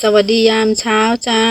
สวัสดียามเช้าจ้า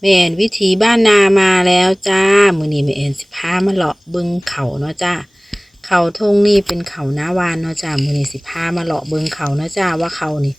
แม่นวิถีบ้านนามาแล้วจ้า มือนี้แม่แอนสิพามาเลาะเบิงเขาเนาะจ้าเขาทงนี่เป็นเขาหน้าวานเนาะจ้ามือนี้สิพามาเลาะเบิงเขาเนาะจ้าว่าเขานี่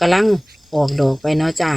กำลังออกดอกไปเนาะจ้า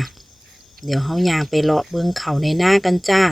เดี๋ยวเฮายางไปเลาะเบิงเขาในหน้ากันจ้า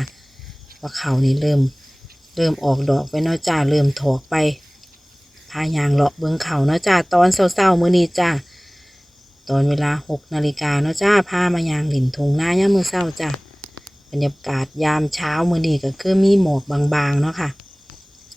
ว่าเขานี่เริ่ม เริ่มออกดอกไปเนาะจ้าเริ่มถอกไปพายางเลาะเบิงเขาเนาะจ้าตอนเช้าๆมือนี้จ้า ตอนเวลาหกนาฬิกาเนาะจ้าพามายางหลินทงหน้าย่ามมือเศร้าจ้าบรรยากาศยามเช้ามือนี้ก็คือมีหมอกบางๆเนาะค่ะ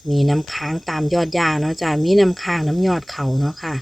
มีน้ำค้างตามยอดหญ้าเนาะจ้ามีน้ำค้างน้ำยอดเขาเนาะค่ะ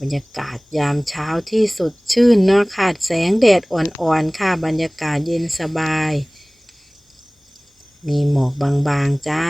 บรรยากาศยามเช้าที่สดชื่นเนาะค่ะแสงแดดอ่อนๆค่ะบรรยากาศเย็นสบาย มีหมอกบางๆจ้า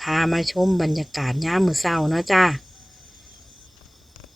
พามาชมบรรยากาศย่ามมือเศร้าเนาะจ้า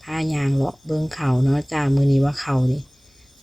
ผ้ายางเลาะเบิ้งเขาเนาะจ้ามือนี้ว่าเขานี่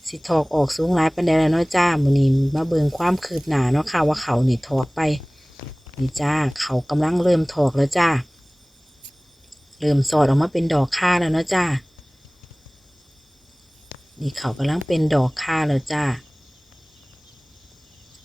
สิถอกออกสูงหลายปันใดแล้วเนาะจ้ามือนี้มาเบิ้งความคืบหน้าเนาะค่ะว่าเขานี่ถอกไปนี่จ้าเขากำลังเริ่มถอกแล้วจ้าเริ่มสอดออกมาเป็นดอกค่าแล้วเนาะจ้านี่เขากำลังเป็นดอกค่าแล้วจ้า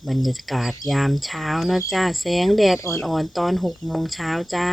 บรรยากาศยามเช้าเนาะจ้าแสงแดดอ่อนๆ ตอนหกโมงเช้าจ้า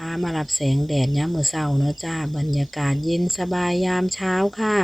พามารับแสงแดดยามมื้อเช้าเนาะจ้า บรรยากาศเย็นสบายยามเช้าค่ะ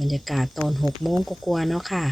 บรรยากาศตอนหกโมงกว่าๆเนาะค่ะ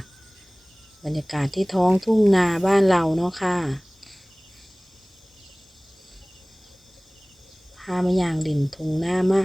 บรรยากาศที่ท้องทุ่งนาบ้านเราเนาะค่ะพามาอย่างดินทุ่งหน้ามา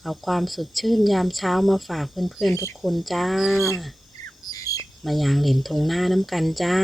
เอาความสดชื่นยามเช้ามาฝากเพื่อนๆทุกคนจ้า มาอย่างดินทงหน้าน้ำกันจ้า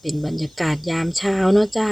เป็นบรรยากาศยามเช้าเนาะจ้า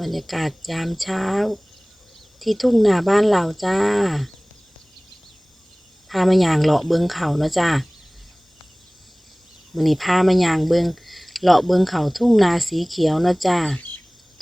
บรรยากาศยามเช้า ที่ทุ่งนาบ้านเราจ้า พามาย่างเลาะเบิงเขาเนาะจ้าวันนี้พามาย่างเบิงเลาะเบิงเขาทุ่งนาสีเขียวเนาะจ้า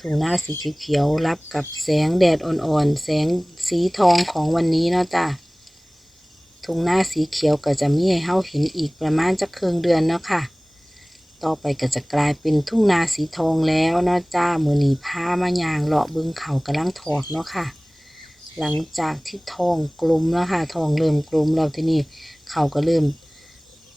ทุ่งนาสีเขียวรับกับแสงแดดอ่อนๆ แสงสีทองของวันนี้เนาะจ้า ทุ่งหน้าสีเขียวก็จะมีให้เฮาเห็นอีกประมาณจะครึ่งเดือนเนาะค่ะ ต่อไปก็จะกลายเป็นทุ่งนาสีทองแล้วเนาะจ้ามือนีพามายางเลาะบึงเขากำลังถอกเนาะค่ะ หลังจากที่ทองกลมแล้วค่ะทองเริ่มกลมแล้วที่นี้เขาก็เริ่ม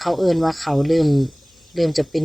เขาเอิ้นว่าเขาเริ่มเริ่มจะเป็น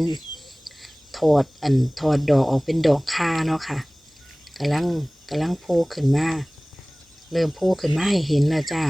ถอดอันถอดดอกออกเป็นดอกค่าเนาะค่ะกำลังกำลังโผล่ขึ้นมา เริ่มโผล่ขึ้นมาให้เห็นแล้วจ้า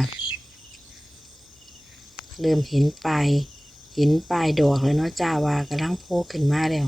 เริ่มเห็นปลายเห็นปลายดอกแล้วเนาะจ้าวากำลังโผล่ขึ้นมาแล้ว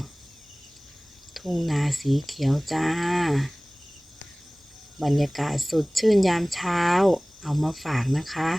ทุ่งนาสีเขียวจ้า บรรยากาศสดชื่นยามเช้า เอามาฝากนะคะ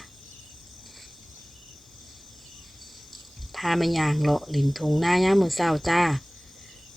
พามายางเลาะหลินทงหน้าย่ามมือเศร้าจ้า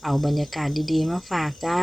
เอาบรรยากาศดีๆ มาฝากจ้า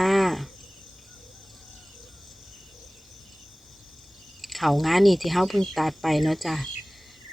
เขางานนี่ที่เฮาเพิ่งตัดไปเนาะจ้า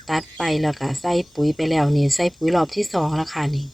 ตัดไปแล้วก็ใส่ปุ๋ยไปแล้วนี่ใส่ปุ๋ยรอบที่สองแล้วค่ะนี่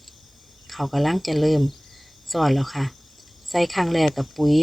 เขากำลังจะเริ่มสอนแล้วค่ะ ใส่ครั้งแรกกับปุ๋ย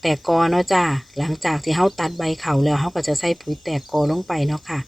แตกกอเนาะจ้าหลังจากที่เขาตัดใบเขาแล้วเขาก็จะใส่ปุ๋ยแตกกอลงไปเนาะค่ะ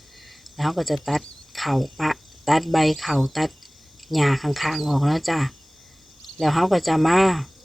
แล้วเขาก็จะตัดเข่าปะ ตัดใบเข่าตัดหญ้าข้างๆออกแล้วจ้าแล้วเขาก็จะมา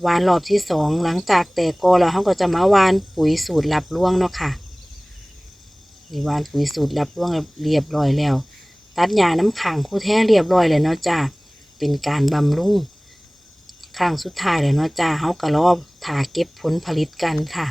วานรอบที่สองหลังจากแตกกอแล้วเขาก็จะมาวานปุ๋ยสูตรหลับล่วงเนาะค่ะ นี่วานปุ๋ยสูตรรับร่วงเรียบร้อยแล้ว ตัดยาน้ำขังคู่แท้เรียบร้อยเลยเนาะจ้าเป็นการบำรุงครั้งสุดท้ายเลยเนาะจ้าเฮากระรอบถาเก็บผลผลิตกันค่ะ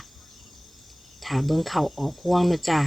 ถาเบิ้องเข่าออกห่วงเนาะจ้า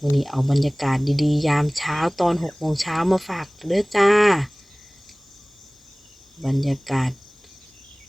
วันนี้เอาบรรยากาศดีๆ ยามเช้าตอนหกโมงเช้ามาฝากเด้อจ้า บรรยากาศ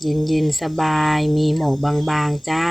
เย็นๆ สบายมีหมอกบางๆ จ้า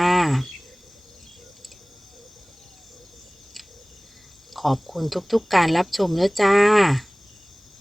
ขอบคุณทุกๆการรับชมแล้วจ้า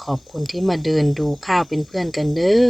ขอบคุณที่มาเดินดูข้าวเป็นเพื่อนกันเด้อ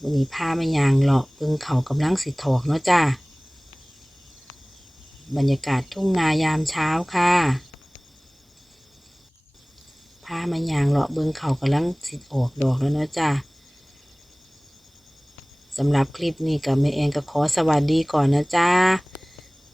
วันนี้พามายางเลาะเบิ่งเขากำลังสิถอกเนาะจ้า บรรยากาศทุ่งนายามเช้าค่ะพามายางเลาะเบิงเขากำลังสิออกดอกแล้วเนาะจ้าสำหรับคลิปนี้กับแม่เองก็ขอสวัสดีก่อนนะจ้า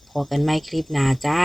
พอกันไม่คลิปหน้าจ้า